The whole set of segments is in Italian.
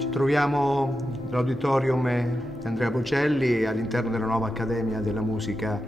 Ci troviamo all'auditorium Andrea Bocelli all'interno della nuova Accademia della Musica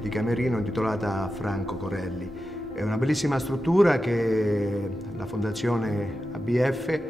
di Camerino intitolata Franco Corelli. È una bellissima struttura che la Fondazione ABF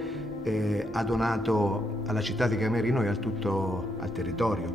eh, ha donato alla città di Camerino e al tutto al territorio.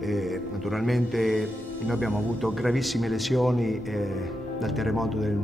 Eh, naturalmente noi abbiamo avuto gravissime lesioni eh, dal terremoto del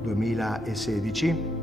2016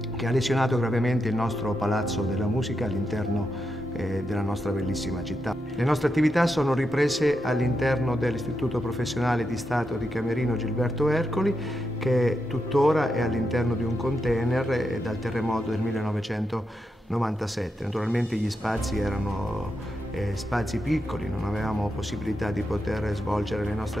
che ha lesionato gravemente il nostro Palazzo della Musica all'interno eh, della nostra bellissima città. Le nostre attività sono riprese all'interno dell'Istituto Professionale di Stato di Camerino Gilberto Ercoli che tuttora è all'interno di un container eh, dal terremoto del 1997. Naturalmente gli spazi erano eh, spazi piccoli, non avevamo possibilità di poter svolgere le nostre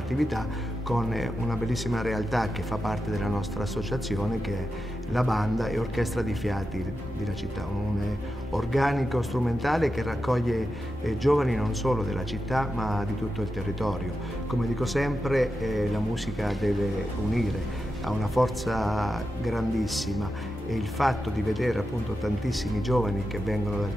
attività con eh, una bellissima realtà che fa parte della nostra associazione che è la banda e orchestra di fiati della città, un eh, organico strumentale che raccoglie eh, giovani non solo della città ma di tutto il territorio. Come dico sempre eh, la musica deve unire, ha una forza grandissima e il fatto di vedere appunto tantissimi giovani che vengono dal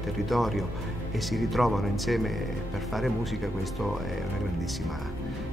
territorio e si ritrovano insieme per fare musica, questo è una grandissima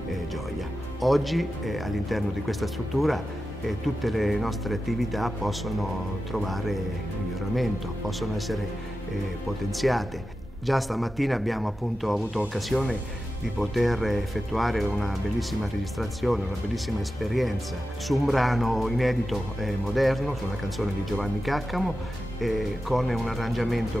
eh, gioia. Oggi eh, all'interno di questa struttura eh, tutte le nostre attività possono trovare miglioramento, possono essere eh, potenziate. Già stamattina abbiamo appunto avuto occasione di poter effettuare una bellissima registrazione, una bellissima esperienza su un brano inedito e moderno, su una canzone di Giovanni Caccamo, eh, con un arrangiamento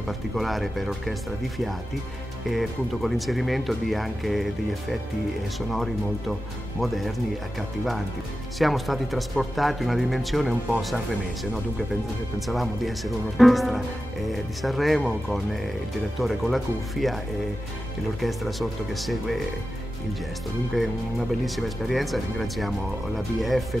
particolare per orchestra di fiati e appunto con l'inserimento di anche degli effetti eh, sonori molto moderni e accattivanti. Siamo stati trasportati in una dimensione un po' sanremese, no? dunque pensavamo di essere un'orchestra eh, di Sanremo con eh, il direttore con la cuffia e, e l'orchestra sotto che segue il gesto. Dunque una bellissima esperienza, ringraziamo la BF,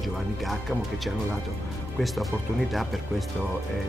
Giovanni Caccamo che ci hanno dato questa opportunità per questo eh,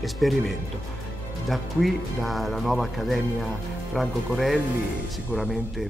esperimento. Da qui, dalla nuova Accademia Franco Corelli, sicuramente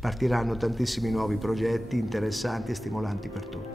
partiranno tantissimi nuovi progetti interessanti e stimolanti per tutti.